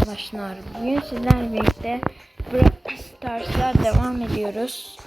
arkadaşlar. Bugün sizlerle birlikte Brawl Stars'a devam ediyoruz.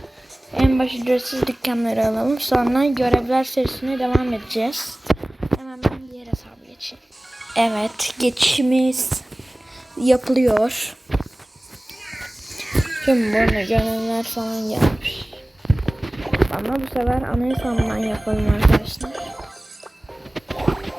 En başı ücretsiz dükkanları alalım. Sonra görevler serisine devam edeceğiz. Hemen ben diğer hesaba geçeyim. Evet geçişimiz yapılıyor. Şimdi burada görevler falan gelmiş. Ama bu sefer ana hesabından yapalım arkadaşlar.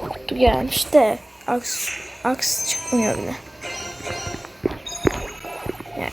Kutu gelmiş de aks, aks çıkmıyor bile.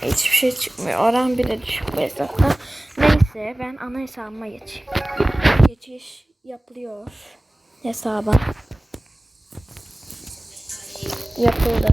Hiçbir şey çıkmıyor. Oran bile düşük bu hesapta. Neyse ben ana hesabıma geçeyim. Geçiş yapılıyor hesaba. Yapıldı.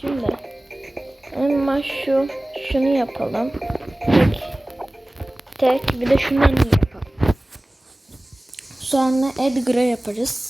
Şimdi baş şu şunu yapalım. Tek tek bir de şundan yapalım. Sonra Edgar'a yaparız.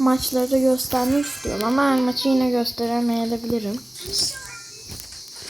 Maçları da göstermek istiyorum ama her maçı yine gösteremeyebilirim.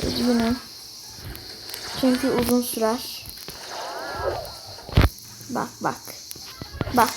Üzgünüm. Çünkü uzun sürer. Bak bak. Bak.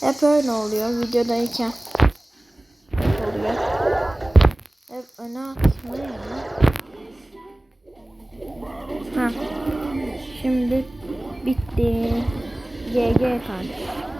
Hep öyle oluyor videodayken. Hep oluyor. Hep öne atma. Ha. Şimdi bitti. GG kardeş.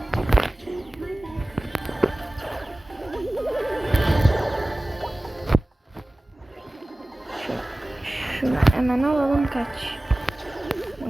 Şunu hemen alalım kaç.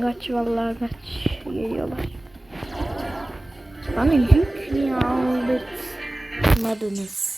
Kaç vallahi kaç geliyorlar. Bana yük niye aldırtmadınız?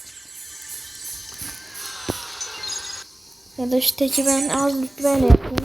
Ya da işte ki ben az lütfeyle yapayım.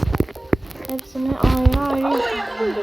Hepsini ayrı ayrı yapayım.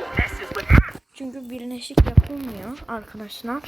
Çünkü birleşik yapılmıyor arkadaşlar.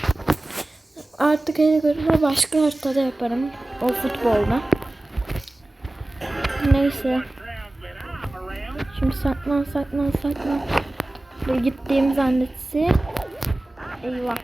Artık hele göre başka haritada yaparım. O futbolda. Neyse. Şimdi saklan saklan saklan. Dur gittiğim zannetsi. Eyvah.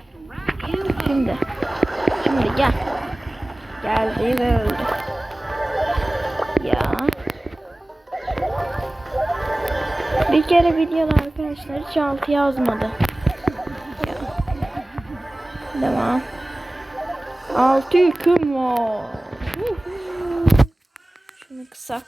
Şimdi. Şimdi gel. Geldi ve öldü. Ya. Bir kere videoda arkadaşlar hiç altı yazmadı. Ya. Devam. Altı yüküm var. Şunu kısak.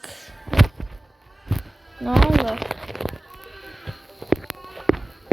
Ne oldu?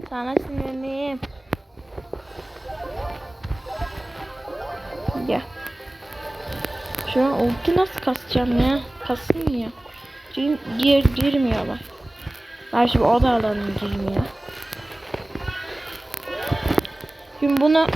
Sana sinirliyim. Ya. Şu an ulti nasıl kasacağım ya? Kasılmıyor. Çünkü gir, girmiyorlar. Ben şimdi o da alanına girmiyor. Şimdi bunu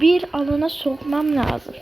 bir alana sokmam lazım.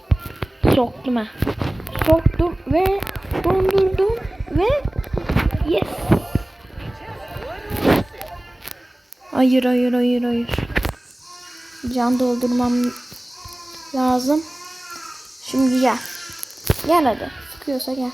Soktum ha. Soktum ve dondurdum ve yes. Hayır hayır hayır hayır. Can doldurmam lazım. Şimdi gel. Gel hadi. Sıkıyorsa gel.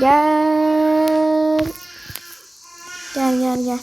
Gel. Gel gel gel.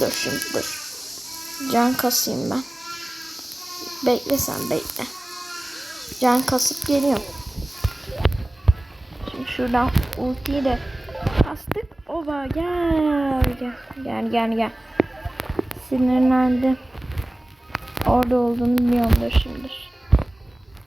Dur şimdi dur. Can kasayım ben. Bekle sen bekle. Can kasıp geliyorum. Şimdi şuradan ultiyi de kastık. Oba gel gel gel gel gel. Sinirlendi. Orada olduğunu biliyorumdur şimdi.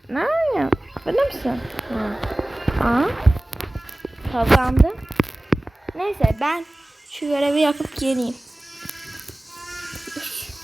Ne yapıyorsun? Burada mısın? Ha. Aa. Kazandım. Neyse ben şu görevi yapıp geleyim.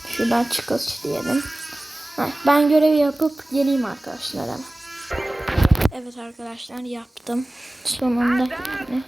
Şuradan çıkış diyelim. Ha, ben görevi yapıp geleyim arkadaşlar hemen. Evet arkadaşlar yaptım. Sonunda yani.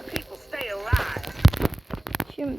Şimdi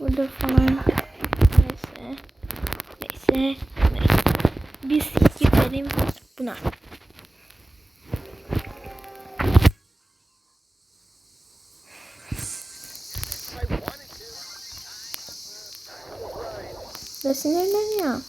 burada falan neyse neyse neyse biz gidelim buna. Ve sinirleniyor.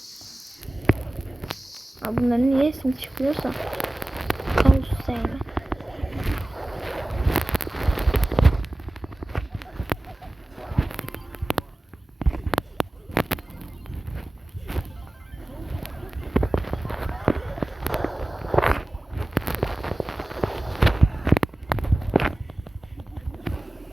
Ha bunların niye isim çıkıyorsa? Kaos sevme.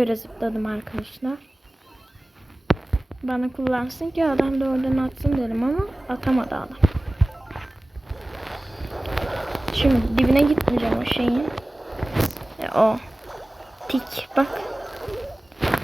Göre zıpladım arkadaşlar. Bana kullansın ki adam da oradan atsın dedim ama atamadı adam. Şimdi dibine gitmeyeceğim o şeyin. E, o. Tik bak.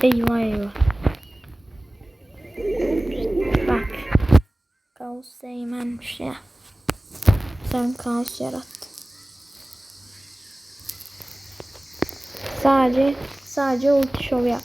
Eyvah eyvah. Bak. Kaos Seymen'miş ya. Sen kaos yarattın. Sadece sadece ulti şov yap.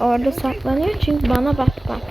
Orada saklanıyor çünkü bana bak bak.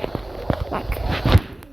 Bak.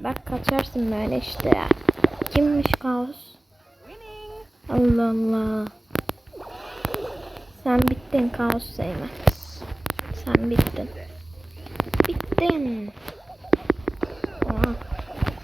Bak kaçarsın böyle işte ya. Kimmiş kaos? Allah Allah. Sen bittin kaos Seymen. Sen bittin. Bittin. Oha.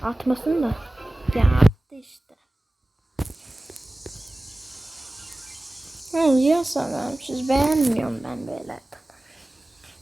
Atmasın da. Ya attı işte. Hı, ya sanırım beğenmiyorum ben böyle.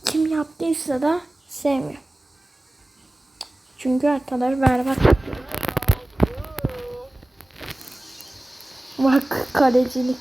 Kim yaptıysa da sevmiyorum. Çünkü arkadaş berbat. Bak kalecilik.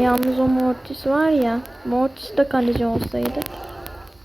Yalnız o Mortis var ya. Mortis de kaleci olsaydı.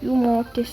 Yu Mortis.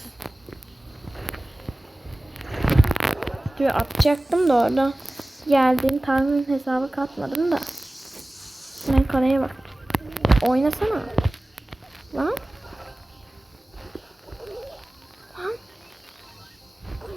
Diyor atacaktım da orada. Geldiğim tahmin hesabı katmadım da. Ben kaleye bak. Oynasana. Lan. Lan.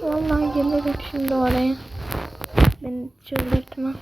Vallahi gelirim şimdi oraya. Beni çıldırtma.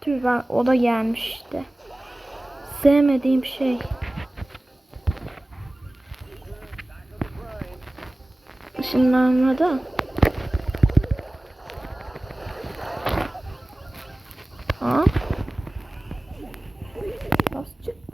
Tüh ben o da gelmiş işte. Sevmediğim şey. Işınlanmadı. Ha?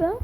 Çıktı?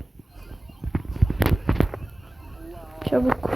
Çabuk.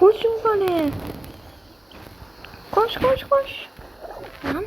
Koşun kaleye. Koş koş koş. Lan.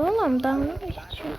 Oğlum dalga geçiyor.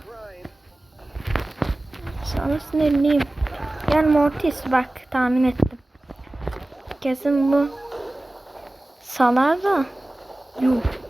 Sana sinirliyim. Gel Mortis bak tahmin ettim. Kesin bu salar da. Yuh.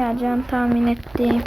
Geleceğim tahmin ettim.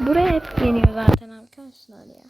Buraya hep geliyor zaten arkadaşlar ya.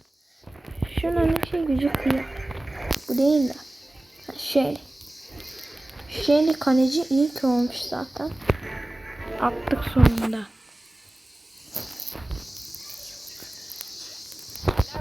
Şunun şey gücü kıyı. Bu değil de. Ha, Şey. Şeyli kaleci ilk olmuş zaten. Attık sonunda.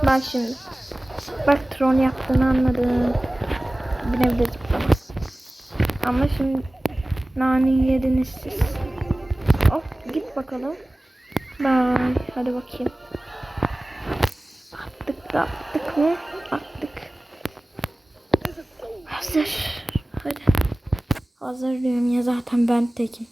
Bak şimdi. Bak Tron yaptığını anladım. Bir evde zıplamaz. Ama şimdi nani yediniz siz. Bakalım. Bye. Hadi bakayım. Attık da attık mı? Attık. Hazır. Hadi. Hazır diyorum ya zaten ben tekim.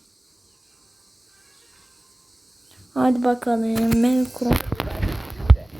Hadi bakalım. Ben kurum.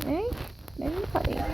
Ne? Benim parayım.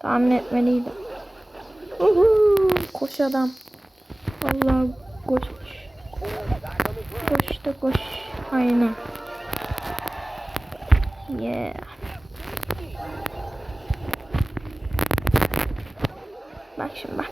Tahmin etmeliydim. Uhu, koş adam. Allah koş. Koş da koş. Aynen. Yeah. Bak şimdi bak.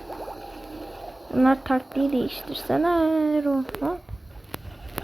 Bunlar taktiği değiştirseler o. Ha?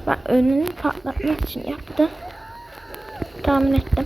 Bak önünü patlatmak için yaptı. Tahmin ettim.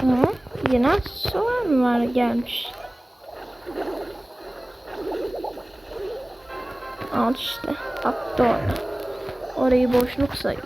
Hı? Yine soğan var gelmiş? Al işte. Attı orada. Orayı boşluk sayıyor.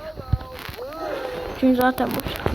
Çünkü zaten boşluk.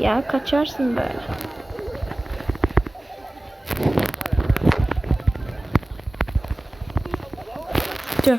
Ya kaçarsın böyle. Tüh.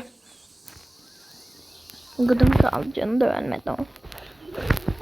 Gıdım kaldı canı da ölmedi o.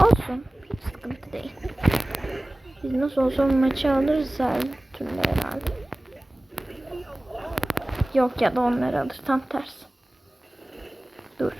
Olsun. Hiç sıkıntı değil. Biz nasıl olsa maçı alırız her türlü herhalde. Yok ya da onlar alır. Tam tersi. Dur.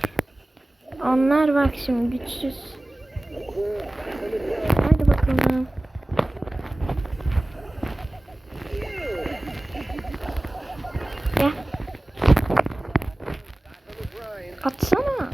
Onlar bak şimdi güçsüz. Hadi bakalım. Gel. Atsana.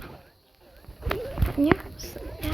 Manyak mısın ya?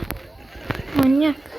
Manyak.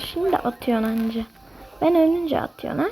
Şimdi atıyorsun anca. Ben ölünce atıyorsun ha.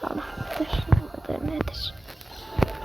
Salahtır. Mıdır nedir?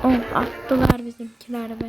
Oh attılar bizimkiler be.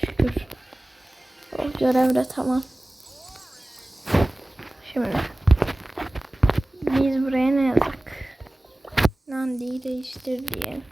Şükür. O görev de tamam. Şimdi. Biz buraya ne yazık? Nandi'yi değiştir diyelim.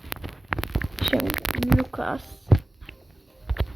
Şimdi Lucas.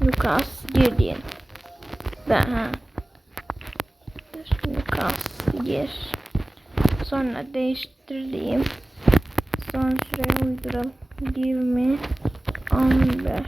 Lucas gir diyelim. Ben ha. Lucas gir. Sonra değiştir diyeyim. Son süreyi uyduralım. Give me 15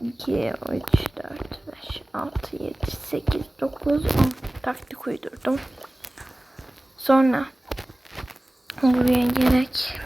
2 3 4 5 6 7 8 9 10 taktik uydurdum. Sonra buraya gerek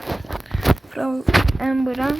From Amber'a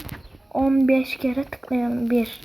15 kere tıklayalım. 1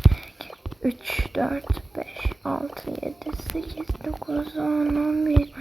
3 4 5 6 7 8 9 10 11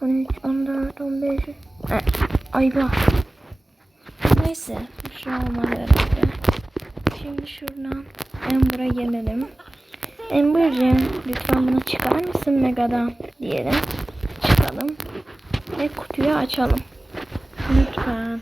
13 14 15 evet. Ay. Neyse bir şey olmadı herhalde. Şimdi şuradan Amber'a gelelim. Amber'cim lütfen bunu çıkar mısın Mega'dan diyelim. Çıkalım. Ve kutuyu açalım. Lütfen.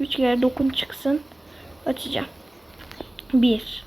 3 kere dokun çıksın. Açacağım. 1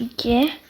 2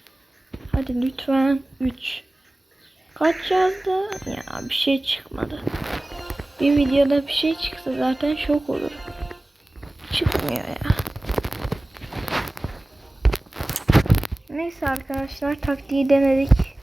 Hadi lütfen 3 Kaç yazdı? Ya bir şey çıkmadı. Bir videoda bir şey çıksa zaten şok olur. Çıkmıyor ya. Neyse arkadaşlar taktiği denedik.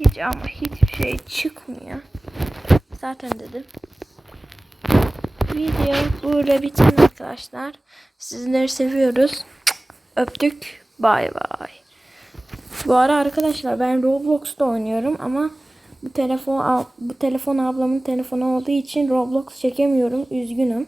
Hiç ama hiçbir şey çıkmıyor. Zaten dedim. Video burada biten arkadaşlar. Sizleri seviyoruz. Öptük. Bay bay. Bu ara arkadaşlar ben Roblox'ta oynuyorum ama bu telefon bu telefon ablamın telefonu olduğu için Roblox çekemiyorum. Üzgünüm.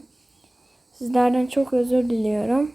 Sizlerden çok özür diliyorum.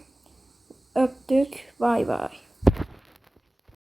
Öptük. Bay bay.